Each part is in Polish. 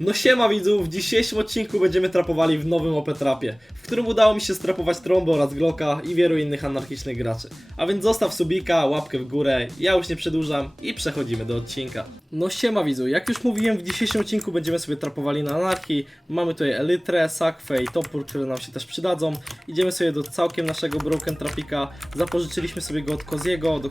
No siema widzów, w dzisiejszym odcinku będziemy trapowali w nowym OP Trapie, w którym udało mi się strapować Trombo oraz Glocka i wielu innych anarchicznych graczy. A więc zostaw subika, łapkę w górę, ja już nie przedłużam i przechodzimy do odcinka. No siema widzu, jak już mówiłem, w dzisiejszym odcinku będziemy sobie trapowali na anarchii. Mamy tutaj Elytrę, Sakwę i Topór, które nam się też przydadzą. Idziemy sobie do całkiem naszego Broken Trapika, zapożyczyliśmy sobie go od Koziego, do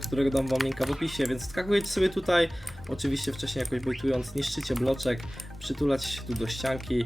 którego dam wam linka w opisie, więc skakujecie sobie tutaj. Oczywiście wcześniej jakoś bejtując, niszczycie bloczek, przytulać się tu do ścianki.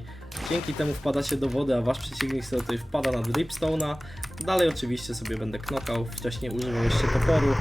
Dzięki temu wpadacie do wody, a wasz przeciwnik sobie tutaj wpada na dripstone'a. Dalej oczywiście sobie będę knokał, wcześniej używał jeszcze toporu.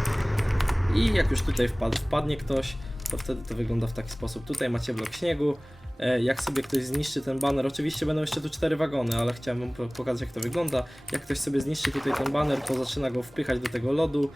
I jak już tutaj wpadł, wpadnie ktoś, to wtedy to wygląda w taki sposób. Tutaj macie blok śniegu. E, Jak sobie ktoś zniszczy ten baner, oczywiście będą jeszcze tu cztery wagony, ale chciałem wam po- pokazać jak to wygląda. Jak ktoś sobie zniszczy tutaj ten baner, to zaczyna go wpychać do tego lodu.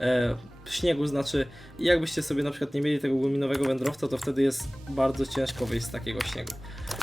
E, śniegu znaczy jakbyście sobie na przykład nie mieli tego guminowego wędrowca, to wtedy jest bardzo ciężko wyjść z takiego śniegu.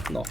No,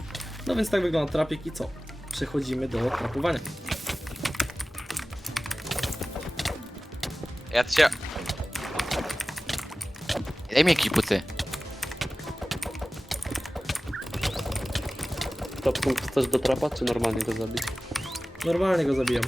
no więc tak wygląda trapik i co? Przechodzimy do trapowania. Ja cię... Daj mi kiputy. To punkt chcesz do trapa, czy normalnie go zabić? Normalnie go zabijam.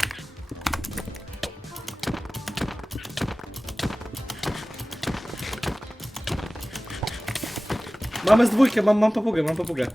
Mamy z dwójkę, mam, mam papugę, mam papugę.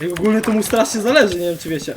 I ogólnie to mu strasznie zależy, nie wiem czy wiecie.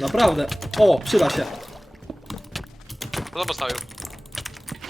Naprawdę. O, przyda się. Kto to postawił?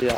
Ja.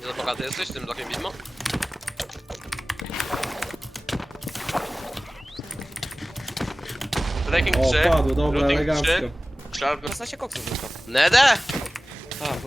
Nie za bogaty jesteś tym blokiem widmo? Breaking O, 3. padło, dobra, Looting elegancko. 3. Szarp... Został się koksu tylko. Nede!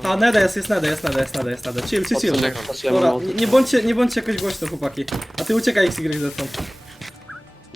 A, Neda jest, jest Neda, jest Neda, jest Neda, jest Neda. Chill, chill, chill. Czekam. Dobra, nie, nie bądźcie, nie bądźcie jakoś głośno, chłopaki. A ty uciekaj XYZ stąd.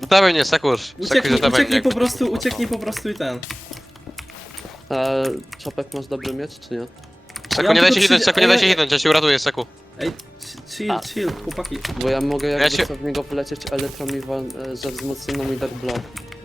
Dawaj mnie, sekurz. Ucieknij, ucieknij po prostu, ucieknij po prostu i ten. A Czopek masz dobry miecz, czy nie? Seku, Ja nie daj tylko się hitnąć, przyjdę- Seku, nie daj się Ej, hitnąć, ja się uratuję, Seku. Ej, ch- chill, A. chill, chłopaki. Bo ja mogę jakby Ja się- sobie w niego wlecieć elytrą i wal, e, że wzmocniono mi Dark Blood.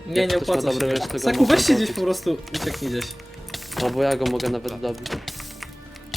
Nie, Jak nie ktoś ma opłaca się. dobre wiesz, tego Saku, można weźcie gdzieś kupić. po prostu, ucieknij gdzieś. Albo ja go mogę nawet dobić.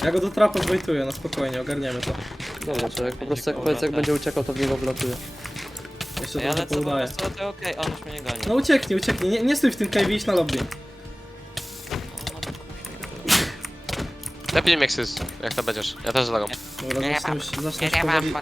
Ja go do trapa zbejtuję, na spokojnie, ogarniemy to. Dobra, czy jak po prostu jak powiedz jak będzie uciekał, to w niego wlatuję. Jeszcze Ja trochę lecę po poudaję. prostu, to okej, on już mnie nie goni. No ucieknij, ucieknij, nie, nie stój w tym cave, idź na lobby. Lepiej nie Xys, jak to będziesz. Ja też zlagam. Dobra, zacznę już, zacznę już powoli,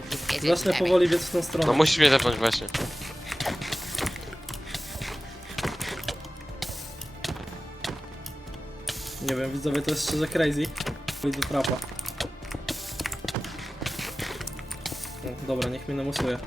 zacznę powoli biec w tą stronę. No musisz mnie zepnąć właśnie. Nie wiem, widzowie, to jest szczerze crazy. Pójdź do trapa. O, dobra, niech mnie namusuje.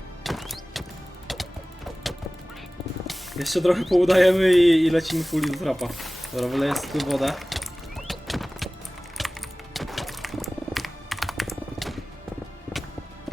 Jeszcze trochę poudajemy i, i lecimy fully do trapa. Dobra, wyleję tu wodę.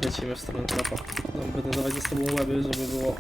Lecimy w stronę trapa. No, będę dawać ze sobą łeby, żeby było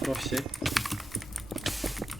prościej.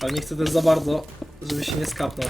Ale nie chcę też za bardzo, żeby się nie skapnął.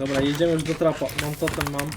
Dobra, jedziemy już do trapa. Mam totem, mam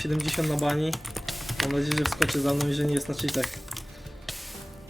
70 na bani. Mam nadzieję, że wskoczy za mną i że nie jest na cheatach.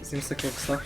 Zjem se koksa.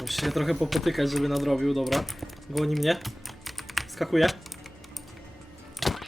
Muszę się trochę popotykać, żeby nadrobił, dobra. Goni mnie. Skakuje.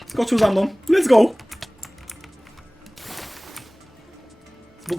Skoczył za mną. Let's go!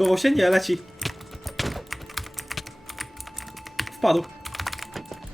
Zbugował się? Nie, leci. Wpadł.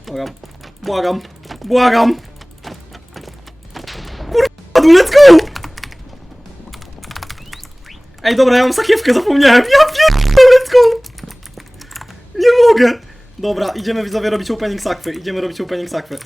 Błagam. Błagam. Błagam! Kurwa, wpadł, let's go! Ej, dobra, ja mam sakiewkę, zapomniałem. Ja pierdolę, let's go! Nie mogę! Dobra, idziemy widzowie robić opening sakwy. Idziemy robić opening sakwy.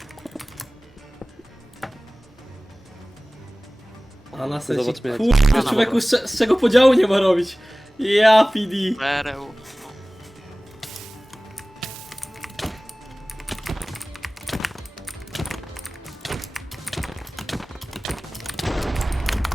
A na. Zobaczmy, jak- Kurde, człowieku, z, cze- z czego podziału nie ma robić? Ja PD. Pereł.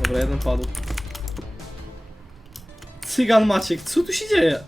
Dobra, jeden padł. Cygan Maciek, co tu się dzieje?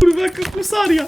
Kurwa, jaka kusaria!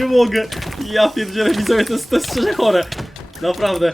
Nie mogę. Ja pierdzielę, widzowie, to jest, to jest szczerze chore. Naprawdę.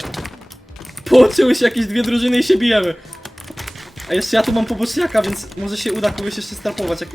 Połączyły się jakieś dwie drużyny i się bijemy. A jeszcze ja tu mam poboczniaka, więc może się uda kogoś jeszcze strapować. Jak...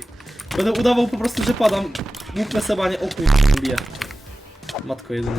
Będę udawał po prostu, że padam. Łupnę sebanie. O kurwa, bije. Matko jedyna.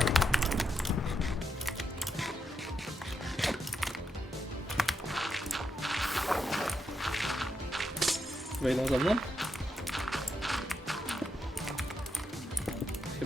Wejdą za mną?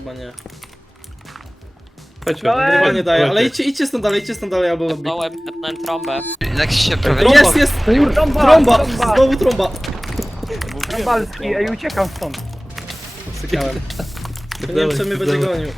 Chyba nie. Chyba nie daje, ale idźcie, idźcie stąd dalej, idźcie stąd dalej albo lobby. Dołem, tepnąłem trąbę. Jak się prawie... Jest, jest! Trąba! Trąba! Znowu trąba! Trąbalski, ej, uciekam stąd. Czekałem. Nie wiem, czy mnie będzie gonił.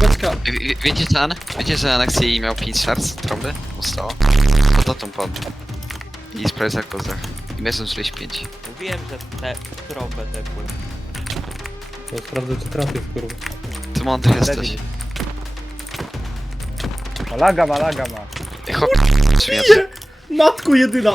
Beczka. Wie- Wiecie ten? Wiecie, że Anaxi miał 5 serc trąby? Ustało? To to tą padł. I sprawie za kozach. I my zużyliśmy 5. Mówiłem, że te trąbę tepły. No sprawdzę czy trafię kurwa. Ty mądry jesteś. Malaga, malaga ma. Ej, Hop, śmiesz. Nie! Matko jedyna!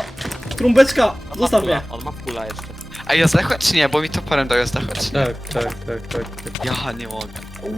Trąbeczka! Zostaw mnie! On ma kula jeszcze. A ja zdechłem czy nie? Bo mi to parem dał, ja zdechłem czy nie? Tak, tak, tak, tak. tak. Ja nie mogę.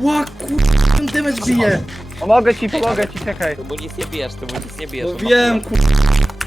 Ła kur... ten damage bije! Pomogę ci, pomogę ci, czekaj. Ty mu nic nie bijesz, ty mu nic nie bijesz. No on ma wiem kur... To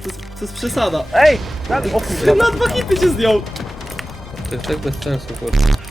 jest, to jest przesada. Ej! Na, o kurwa. na dwa hity cię zdjął! To jest tak bez sensu kurwa.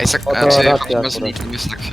Ej, sak... O, to A, czy racja nikt, nie saksie?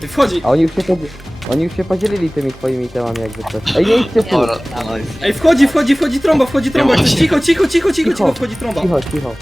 Ty Wchodzi! A oni już się, podzi- oni już się podzielili tymi twoimi temami jakby coś. Ej, nie idźcie tu! Dobra, no nice. Ej, wchodzi, wchodzi, wchodzi trąba, wchodzi! Ja właśnie- Cicho, cicho, cicho, cicho, cicho, Cicho. wchodzi trąba! Cicho, cicho.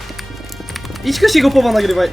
Idź Kosiego powa nagrywaj!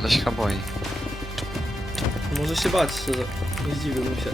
Ale się chyba boi. Może się bać, szczerze. Nie zdziwiłbym się.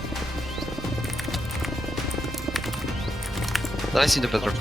Daj z nim do bedrocka.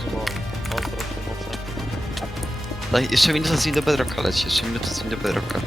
Daj, jeszcze minuta z nim do bedrocka leci, jeszcze minuta z nim do bedrocka.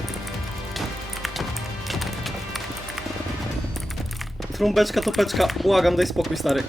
Trąbeczka, topeczka, błagam, daj spokój, stary.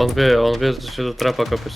On wie, on wie, że się do trapa kopiesz.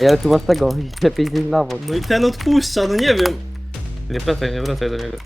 Ej, ale tu masz tego, lepiej gdzieś na wód. No i ten odpuszcza, no nie wiem. Nie wracaj, nie wracaj do niego.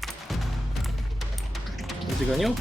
Będzie gonił?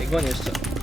Ej, gonię jeszcze.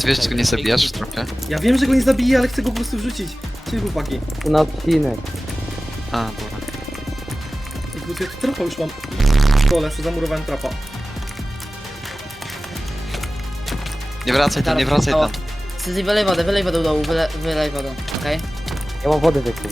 Ty wiesz, że go nie zabijasz trochę? Ja wiem, że go nie zabiję, ale chcę go po prostu wrzucić. Czyli chłopaki. Na odcinek. A, dobra. Ej, kurde, ja tu trapa już mam. Kole, sobie zamurowałem trapa. Nie wracaj tam, nie wracaj tam. Syzy, wylej wodę, wylej wodę do dołu, wyle, wylej wodę, okej? Ja mam wodę wieku.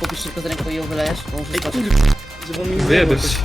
Kupisz szybko z ręką i ją wylejesz, bo muszę Ej, skoczyć. kurde, żeby on mi nie się.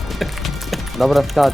Dobra, skacz.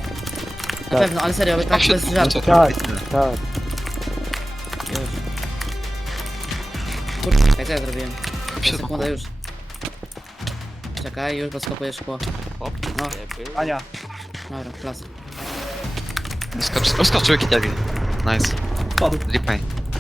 Na pewno, ale serio, tak się- bez żartu. to Tak, tyle. tak. Czekaj, co ja zrobiłem? Sekunda już. Czekaj, już, bo skopuję szkło. No. Ania. Dobra, klas. Skocz, skoczył Kitagi. Nice. Padł. Lipaj.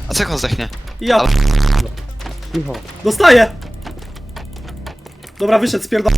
A co go zdechnie? Ja Ale- Cicho. dostaję! Dobra, wyszedł, spierdol.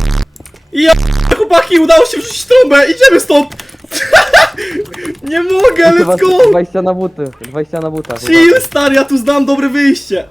I ja chłopaki, udało się wrzucić trąbę, idziemy stąd! nie mogę, let's go! 20 na buty, 20 na butach. Chill, stary, ja tu znam dobre wyjście.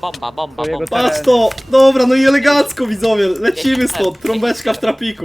Bomba, bomba, Twojego bomba. Patrz to! Dobra, no i elegancko widzowie, lecimy stąd, trąbeczka w trapiku.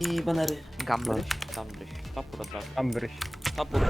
I banery. Gambryś. Gambryś. Topór od razu. Ambryś. Topór,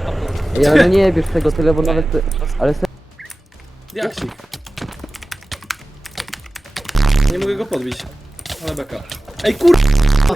ale no nie bierz tego tyle, bo nawet... ty- Ale se... Jak się? Nie mogę go podbić. Ale beka. Ej kur...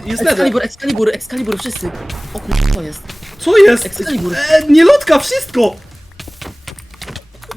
Jest nether. Excalibur, Excalibur, Excalibur, wszyscy. O kur... to jest. Co jest? Excalibur. E, nie lotka, wszystko!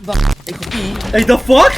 Ba... Ej, chopi. Ej, the fuck?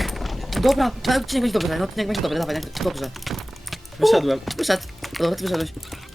Dobra, na odcinek będzie dobry, na odcinek będzie dobry, dawaj, na- dobrze. Wyszedłem. Wyszedł. Dobra, ty wyszedłeś.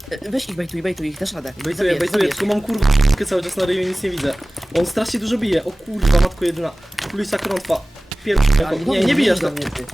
E, Weź ich, bejtuj, bejtuj ich, dasz radę. Bejtuję, Zabijesz, bejtuję, zabijesz. tylko mam kurwa cały czas na ryju i nic nie widzę. On strasznie dużo bije. O kurwa, matko jedyna. Kulisa krątwa. Pierdolę. Ale Nie, nie bijesz mnie, ty.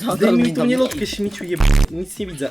No, Zdejmij tą mnie. nielotkę, śmieciu jeb... Nic nie widzę.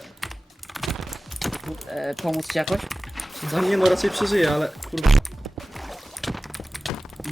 E, pomóc ci jakoś? Czy No coś? nie no, raczej przeżyję, ale kurwa.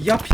Ja pi...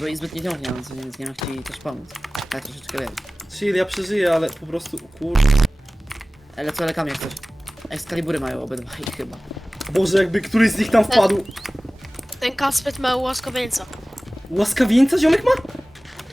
Bo i zbyt nie ciągnie, więc więc nie mam ci też pomóc. Tak troszeczkę wiem. Chill, ja przeżyję, ale po prostu, kurwa. Ale co lekami jak coś. Excalibury mają obydwaj chyba. Boże, jakby któryś z nich tam wpadł. Ten Kaspet ma łaskawieńca. Łaskawieńca ziomek ma?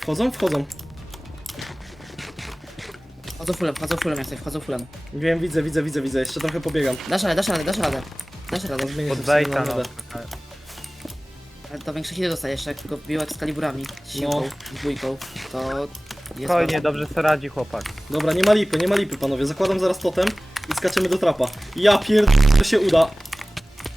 Wchodzą? Wchodzą. Wchodzą fulem, wchodzą fulem, jak coś, wchodzą fulem. Wiem, widzę, widzę, widzę, widzę. Jeszcze trochę pobiegam. Dasz radę, dasz radę, dasz radę. Dasz radę. Zmienię się Pod w sobie bejta, na no. Ale to większe hity dostajesz, jak go bił z kaliburami, z siłką, No. z dwójką, to jest Spokojnie, dobrze sobie radzi chłopak. Dobra, nie ma lipy, nie ma lipy, panowie. Zakładam zaraz totem i skaczemy do trapa. Ja pierd... to się uda.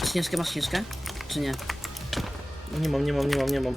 Masz śnieżkę, masz śnieżkę? Czy nie? Nie mam, nie mam, nie mam, nie mam.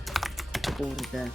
Kurde.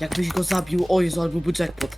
Jakbyś go zabił, o Jezu, ale byłby jackpot.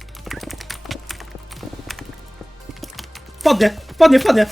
Wpadnie, wpadnie, wpadnie!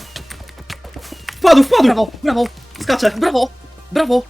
Wpadł, wpadł! Brawo, brawo, Skaczę! brawo, brawo!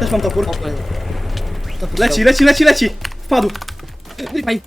Też mam topór. O, Leci, leci, leci, leci! Wpadł! Rypaj.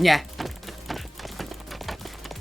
Nie.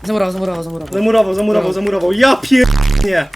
Zamurował, zamurował, zamurował. Zamurował, zamurował, zamurował. Ja pier... Nie!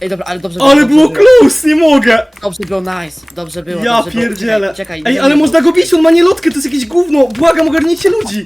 Ej, dobra, ale dobrze Ale dobrze było close, nie mogę! Dobrze było, nice. Dobrze było, Ja dobrze było. pierdzielę! Czekaj, czekaj, Ej, nie ale wiem, można go bić, on ma nielotkę, to jest jakieś gówno! Błagam, ogarnijcie ludzi!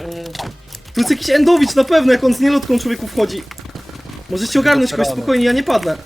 Yy, Tu jest jakiś endowicz na pewno, jak on z nielotką człowieku wchodzi. Możecie ogarnąć kogoś spokojnie, ja nie padnę.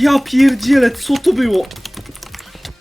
Ja pierdzielę, co to było?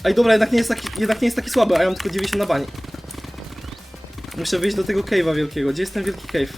Ej, dobra, jednak nie jest taki, jednak nie jest taki słaby, a ja mam tylko 90 na bani. Muszę wyjść do tego cave'a wielkiego. Gdzie jest ten wielki cave?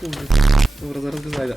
Kurde. Dobra, zaraz go znajdę.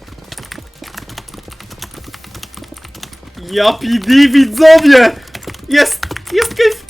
Ja PD widzowie! Jest! Jest cave!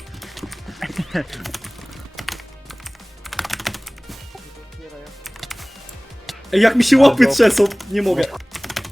Ej, jak mi się łapy trzęsą, nie mogę.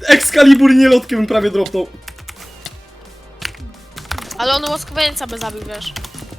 Excalibur nie lotkiem bym prawie dropnął. Ale on łaskowieńca by zabił, wiesz.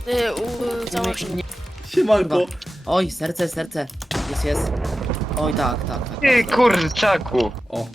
Yy, u, założył. nie- Siemanko. Oj, serce, serce. Jest, jest. Oj, tak, tak, tak. Ty kurczaku! O.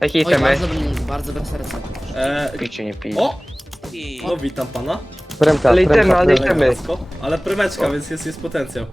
Jakie Oj, itemy? bardzo dobre, bardzo dobre serce. E, Pijcie, nie pij. o! I... No witam pana. Premka, Ale itemy, premka, ale premka. itemy. Elegancko. Ale premeczka, więc jest, jest potencjał.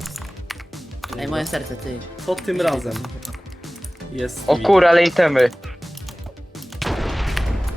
Ej, moje serce, ty. To tym razem jest. O kur, ale itemy.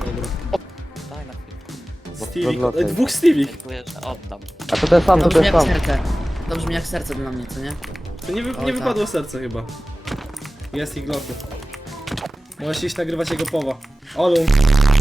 Dobra. Daj na chwilę. E, dwóch Stevie. Dziękuję, że oddam. A to ten sam, To to brzmi ten jak sam. serce. To brzmi jak serce dla mnie, co nie? To nie, wy, nie tak. wypadło serce chyba. Jest i gloku. Możesz iść nagrywać jego powa.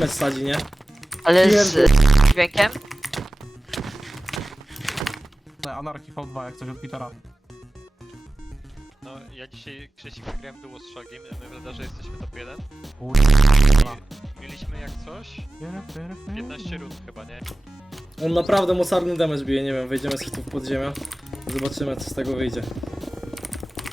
Mecz sadzi, nie? Ale z dźwiękiem? Anarchii V2, jak coś od Petera. No, ja dzisiaj Krzesik wygrałem duo z Shogiem, my w radarze jesteśmy top 1. Mieliśmy jak coś 15 rund chyba, nie? On naprawdę mocarny damage bije, nie wiem, wejdziemy sobie tu w podziemia. Zobaczymy co z tego wyjdzie.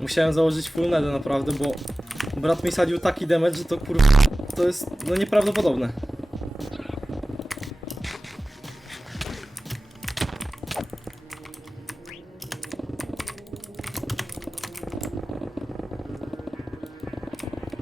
Musiałem założyć full nedę naprawdę, bo brat mi sadził taki damage, że to kurwa, to jest no nieprawdopodobne.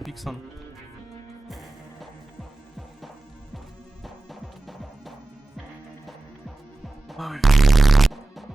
Pixon.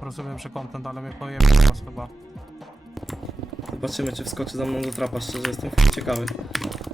Rozumiem, że content, ale mnie pojemy teraz chyba. Zobaczymy czy wskoczy za mną do trapa, szczerze jestem f-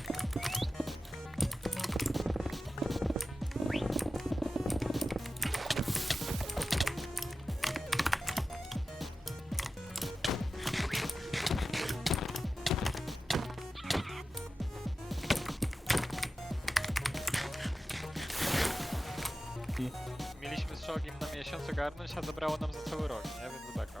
Mieliśmy z Shogiem na miesiąc ogarnąć, a zabrało nam za cały rok, nie? Więc beka.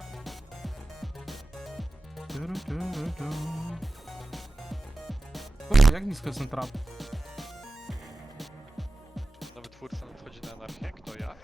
Kurde, Jak nisko jest ten trap? Nowy twórca nadchodzi na anarchię, kto ja?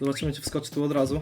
Zobaczymy czy wskoczy tu od razu.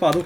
Wpadł.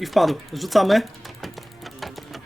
I wpadł. Rzucamy.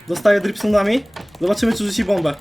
Dostaje dripsonami. Zobaczymy czy rzuci bombę.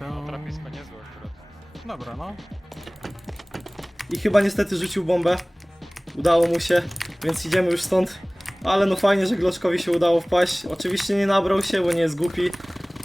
No, trafisko niezłe akurat. Dobra, no. I chyba niestety rzucił bombę. Udało mu się, więc idziemy już stąd. Ale no fajnie, że Gloczkowi się udało wpaść. Oczywiście nie nabrał się, bo nie jest głupi.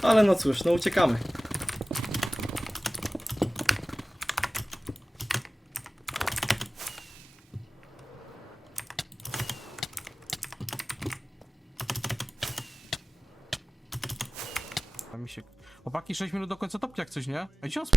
Ale no cóż, no uciekamy. Tam mi się... Chłopaki, 6 minut do końca topki jak coś, nie? A gdzie on?